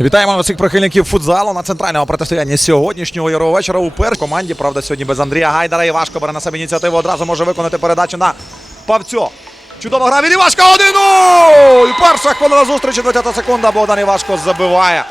Вітаємо всіх прихильників футзалу на центральному протистоянні сьогоднішнього ярового вечора у першій команді. Правда, сьогодні без Андрія Гайдара. Івашко бере на себе ініціативу. Одразу може виконати передачу на Павцьо. Чудова гра від Івашка 1-0! І Перша хвилина зустрічі, 20 секунда. Богдан Івашко забиває.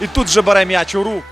І тут же бере м'яч у рук.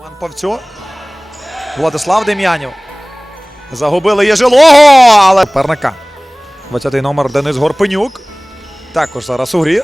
Ман Павцьо. Владислав Дем'янів. Загубили Єжилого, але перника. 20-й номер Денис Горпенюк. Також зараз у грі.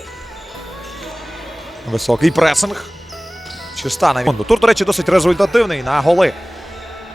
Високий пресинг. Чи стане він? Тур, до речі, досить результативний на голи.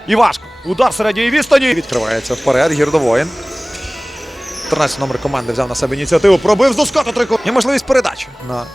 Івашко. Удар середньої відстані. Відкривається вперед. Гірдовоїн. 13 номер команди взяв на себе ініціативу. Пробив з доскоту трику. Є можливість передачі на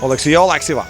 Олексія Олексєва.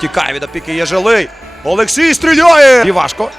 Втікає від опіки Єжилий. Олексій стріляє! Івашко.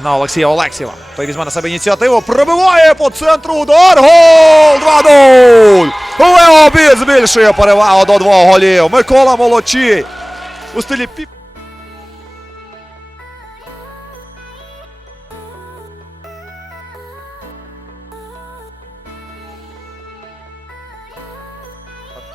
На Олексія Олексєва. Той візьме на себе ініціативу. Пробиває по центру удар. Гол! 2-0! Леобід збільшує перевагу до двох голів. Микола Молодчий. У стилі піп.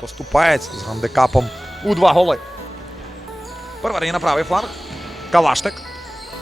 Поступається з гандикапом у два голи. Переведення на правий фланг. Калаштик.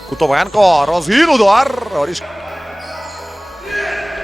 Кутовенко. Розгін удар. Оріш.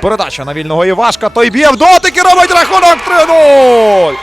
Передача на вільного Івашка. Той б'є в дотик робить рахунок 3-0.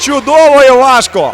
Чудово Івашко.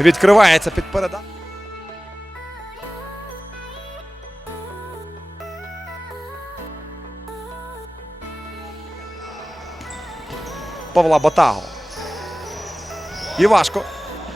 Відкривається під передачу. Павла Батаго. Івашко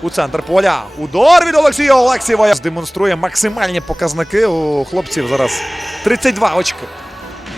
у центр поля. Удар від Олексія Олексєва. Демонструє максимальні показники у хлопців зараз. 32 очки.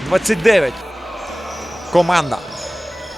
29. Команда.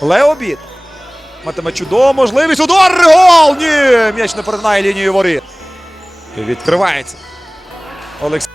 Леобід. Матиме чудову можливість. Удар! Гол! Ні! М'яч не перетинає лінію воріт. І відкривається. Олексій.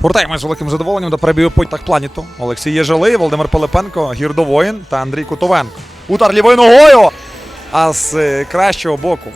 Повертаємось з великим задоволенням до перебігу по так планіту. Олексій Єжилий, Володимир Пилипенко, Гірдовоїн та Андрій Кутовенко. Удар лівою ногою. А з е, кращого боку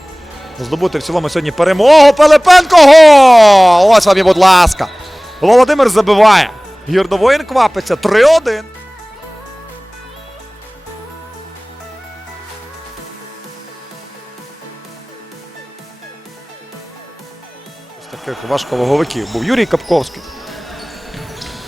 здобути в цілому сьогодні перемогу. Пилипенко! Гол! Ось вам і, будь ласка. Володимир забиває. Гірдовоїн квапиться 3-1. З таких важковаговиків був Юрій Капковський.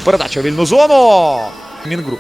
Передача в вільну зону. Мінгру.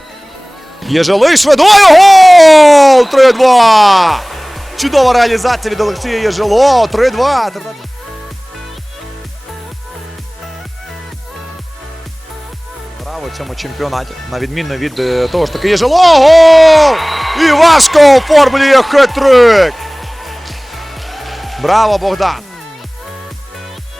Єжилий швидою. Гол! 3-2. Чудова реалізація від Олексія Єжило. 3-2. Грав у цьому чемпіонаті. На відміну від е, того ж таки Єжило. Гол! І важко оформлює хет-трик. Браво, Богдан!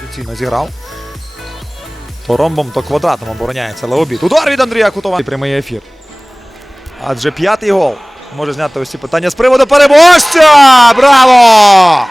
Позиційно зіграв. То ромбом, то квадратом обороняється Леобід. Удар від Андрія Кутова. Прямий ефір. Адже п'ятий гол може зняти усі питання з приводу переможця! Браво!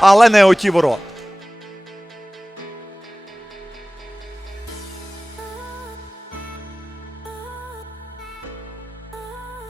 Але не оті ворот.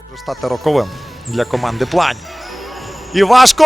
Може стати роковим для команди плані. І важко!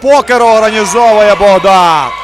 Покер організовує Богдан.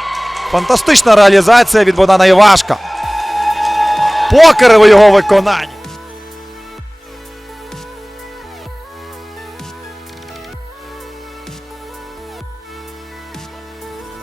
Фантастична реалізація від Богдана Івашка. Покер у його виконанні.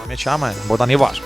М'ячами Богдан Івашко.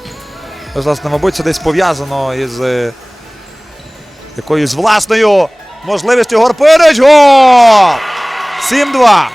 Власне, мабуть, це десь пов'язано із е, якоюсь власною можливістю Горпинич. Гол! 7-2.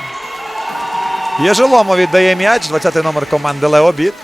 Єжилому віддає м'яч. 20-й номер команди Леобід.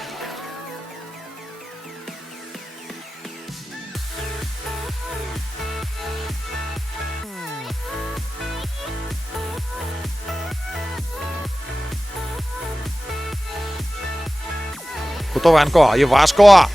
Кутовенко. важко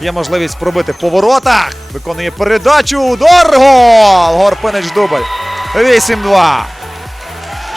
Є можливість пробити по воротах. Виконує передачу. Удар! Гол! Горпинич Дубль. 8-2.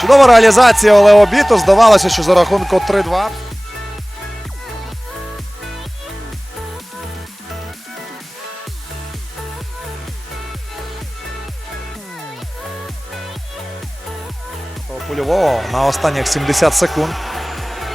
Чудова реалізація але обіту. Здавалося, що за рахунку 3-2. Польового на останніх 70 секунд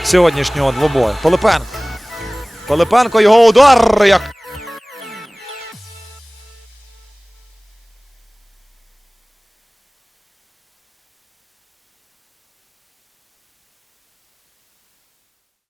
сьогоднішнього двобою. Полипенко. Пилипенко його удар. Як